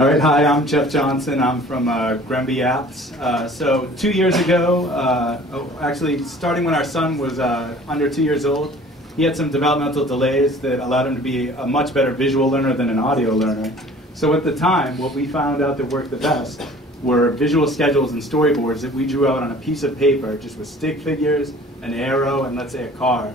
All right, hi, I'm Jeff Johnson. I'm from uh, Grembe Apps. Uh, so two years ago, uh, oh, actually starting when our son was uh, under two years old, he had some developmental delays that allowed him to be a much better visual learner than an audio learner. So at the time, what we found out that worked the best were visual schedules and storyboards that we drew out on a piece of paper, just with stick figures, an arrow, and let's say a car.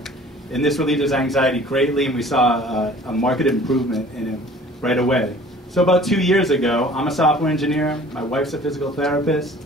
And this relieved his anxiety greatly, and we saw uh, a marked improvement in him right away. So about two years ago, I'm a software engineer. My wife's a physical therapist.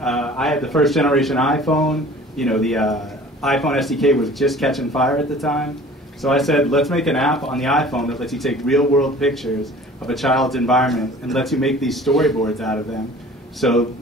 Uh, I had the first generation iPhone. You know, the uh, iPhone SDK was just catching fire at the time. So I said, let's make an app on the iPhone that lets you take real world pictures of a child's environment and lets you make these storyboards out of them. So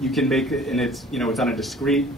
you can make it, and it's, you know, it's on a discrete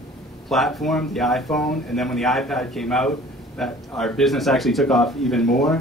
platform, the iPhone, and then when the iPad came out, that our business actually took off even more.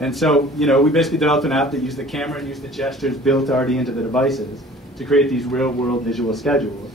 And so, you know, we basically developed an app that used the camera and used the gestures built already into the devices to create these real-world visual schedules.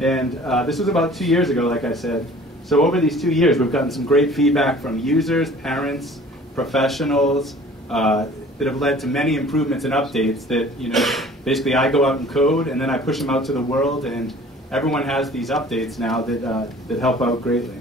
And uh, this was about two years ago, like I said. So over these two years, we've gotten some great feedback from users, parents, professionals, uh, that have led to many improvements and updates that, you know, basically I go out and code and then I push them out to the world and everyone has these updates now that, uh, that help out greatly.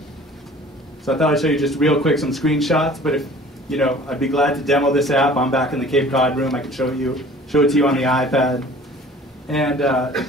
So I thought I'd show you just real quick some screenshots, but if you know, I'd be glad to demo this app. I'm back in the Cape Cod room. I can show you, show it to you on the iPad. And uh,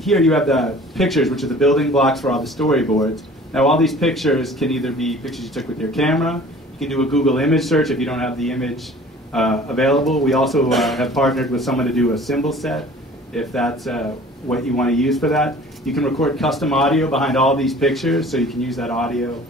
here you have the pictures, which are the building blocks for all the storyboards. Now, all these pictures can either be pictures you took with your camera. You can do a Google image search if you don't have the image uh, available. We also uh, have partnered with someone to do a symbol set, if that's uh, what you want to use for that. You can record custom audio behind all these pictures, so you can use that audio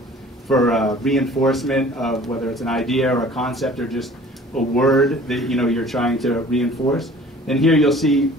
for uh, reinforcement of whether it's an idea or a concept or just a word that you know you're trying to reinforce. And here you'll see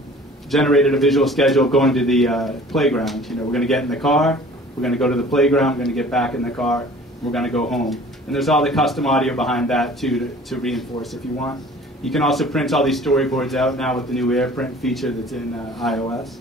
generated a visual schedule going to the uh, playground. You know, we're going to get in the car, we're going to go to the playground, we're going to get back in the car, we're going to go home. And there's all the custom audio behind that too to, to reinforce if you want. You can also print all these storyboards out now with the new AirPrint feature that's in uh, iOS.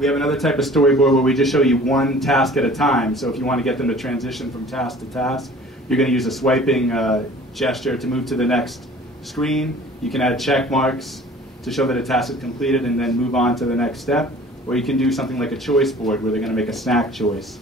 We have another type of storyboard where we just show you one task at a time. So if you want to get them to transition from task to task, you're going to use a swiping uh, gesture to move to the next screen. You can add check marks to show that a task is completed and then move on to the next step. Or you can do something like a choice board where they're going to make a snack choice.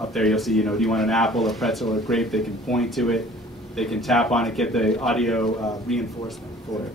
Up there you'll see, you know, do you want an apple, a pretzel, or a grape? They can point to it. They can tap on it, get the audio uh, reinforcement for it.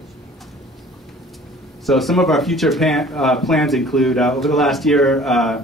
So some of our future pan, uh, plans include, uh, over the last year, uh,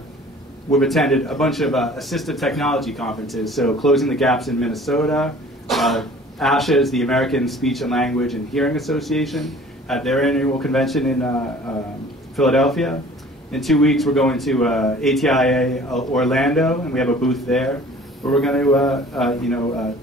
we've attended a bunch of uh, assistive technology conferences. So Closing the Gaps in Minnesota, uh, ASHA's, the American Speech and Language and Hearing Association, at their annual convention in uh, um, Philadelphia. In two weeks, we're going to ATIA Orlando, and we have a booth there where we're going to, you know,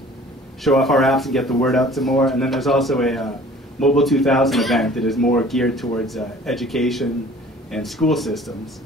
show off our apps and get the word out some more. And then there's also a Mobile 2000 event that is more geared towards uh, education and school systems.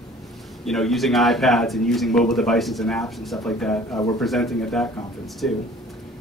You know, using iPads and using mobile devices and apps and stuff like that. Uh, we're presenting at that conference too.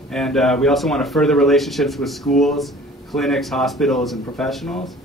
And uh, we also want to further relationships with schools, clinics, hospitals, and professionals.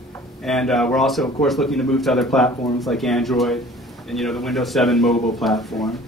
And uh, we're also, of course, looking to move to other platforms like Android and you know the Windows 7 mobile platform.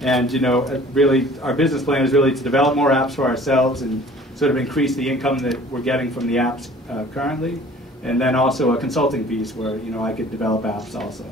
And you know, uh, really, our business plan is really to develop more apps for ourselves and sort of increase the income that we're getting from the apps uh, currently, and then also a consulting piece where you know I could develop apps also.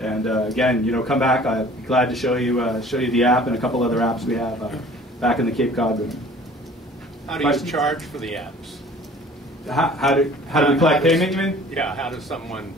And uh, again, you know, come back. I'd be glad to show you uh, show you the app and a couple other apps we have uh, back in the Cape Cod room. How do you Questions? charge for the apps? How, how do how do we collect does, payment? You mean? Yeah. How does someone?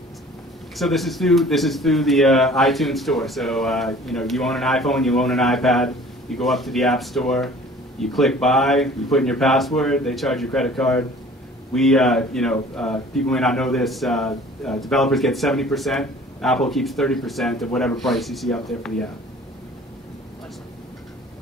So this is through this is through the uh, iTunes store. So uh, you know, you own an iPhone, you own an iPad you go up to the App Store, you click buy, you put in your password, they charge your credit card. We, uh, you know, uh, people may not know this, uh, uh developers get 70%, Apple keeps 30% of whatever price you see up there for the app.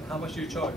How much do you charge?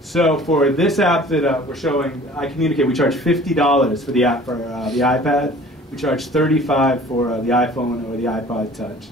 So for this app that uh, we're showing, iCommunicate, we charge $50 for the app for uh, the iPad. We charge 35 for the iPhone or the iPod Touch.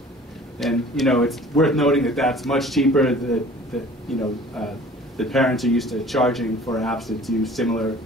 And you know, it's worth noting that that's much cheaper that, that you know, uh, the parents are used to charging for apps that do similar,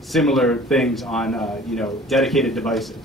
similar things on uh, you know, dedicated devices.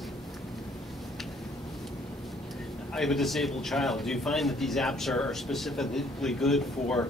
I have a disabled child. Do you find that these apps are, specifically good for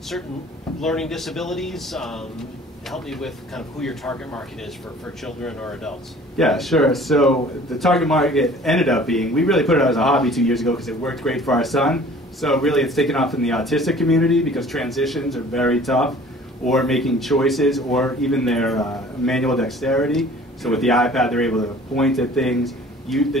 certain learning disabilities? Um, help me with kind of who your target market is for, for children or adults? Yeah, sure. So the target market ended up being, we really put it out as a hobby two years ago because it worked great for our son. So really it's taken off in the autistic community because transitions are very tough or making choices or even their uh, manual dexterity. So with the iPad, they're able to point at things. You, the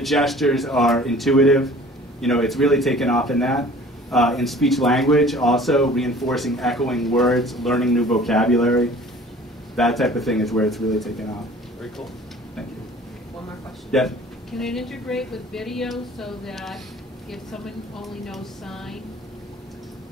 gestures are intuitive. You know, it's really taken off in that. Uh, in speech language, also reinforcing echoing words, learning new vocabulary. That type of thing is where it's really taken off. Very cool. Thank you. One more question. Yes? Can it integrate with video so that if someone only knows sign?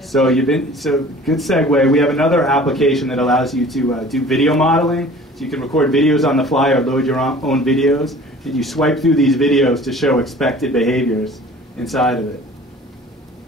So you've been so good segue. We have another application that allows you to uh, do video modeling. So you can record videos on the fly or load your own own videos, and you swipe through these videos to show expected behaviors inside of it.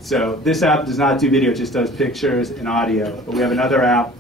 So this app does not do video; it just does pictures and audio. But we have another app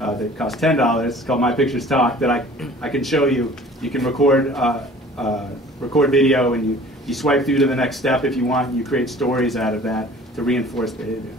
uh, that costs ten dollars. It's called My Pictures Talk that I I can show you. You can record uh, uh, record video, and you you swipe through to the next step if you want. And you create stories out of that to reinforce behavior.